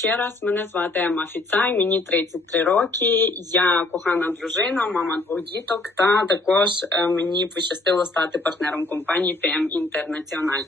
Ще раз мене звати Ема Фіцай, мені 33 роки. Я кохана дружина, мама двох діток. Та також е, мені пощастило стати партнером компанії PM International.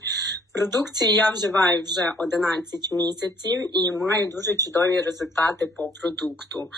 Продукцію я вживаю вже 11 місяців і маю дуже чудові результати по продукту.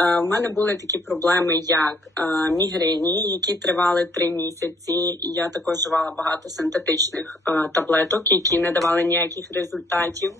Е, У мене були такі проблеми, як е, мігрені, які тривали 3 місяці. Я також вживала багато синтетичних е, таблеток, які не давали ніяких результатів.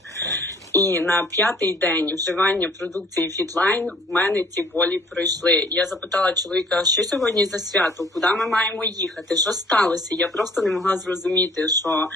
І на п'ятий день вживання продукції Фітлайн в мене ці болі пройшли. Я запитала чоловіка, що сьогодні за свято, куди ми маємо їхати? Що сталося? Я просто не могла зрозуміти, що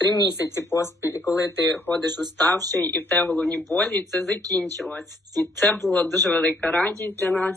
три місяці поспіль, коли ти ходиш уставший і в те головні болі, це закінчилось. І це була дуже велика радість для нас.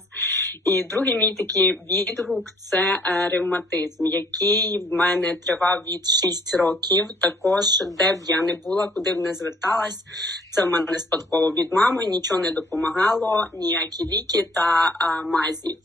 І другий мій такий відгук це е, ревматизм, який в мене тривав від 6 років. Також де б я не була, куди б не зверталась. Це в мене спадково від мами, нічого не допомагало, ніякі ліки та а, мазі.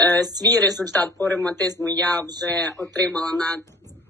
Е, свій результат по ревматизму я вже отримала на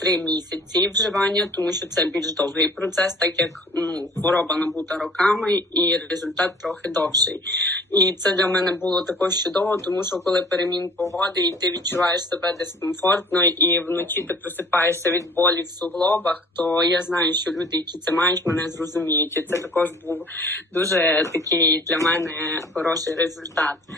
три місяці вживання, тому що це більш довгий процес, так як ну, хвороба набута роками, і результат трохи довший. І це для мене було також чудово, тому що коли перемін погоди, і ти відчуваєш себе дискомфортно, і вночі ти просипаєшся від болі в суглобах, то я знаю, що люди, які це мають, мене зрозуміють. І це також був дуже такий для мене хороший результат.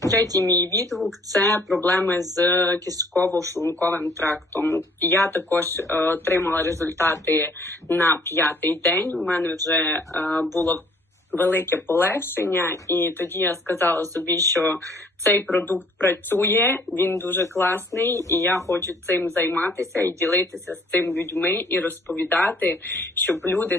Третій мій відгук це проблеми з кишково-шлунковим трактом. Я також е, отримала результати на п'ятий день. У мене вже е, було велике полегшення, і тоді я сказала собі, що цей продукт працює, він дуже класний, і я хочу цим займатися і ділитися з цим людьми і розповідати, щоб люди,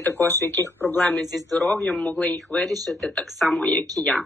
також яких проблеми зі здоров'ям, могли їх вирішити так само, як і я.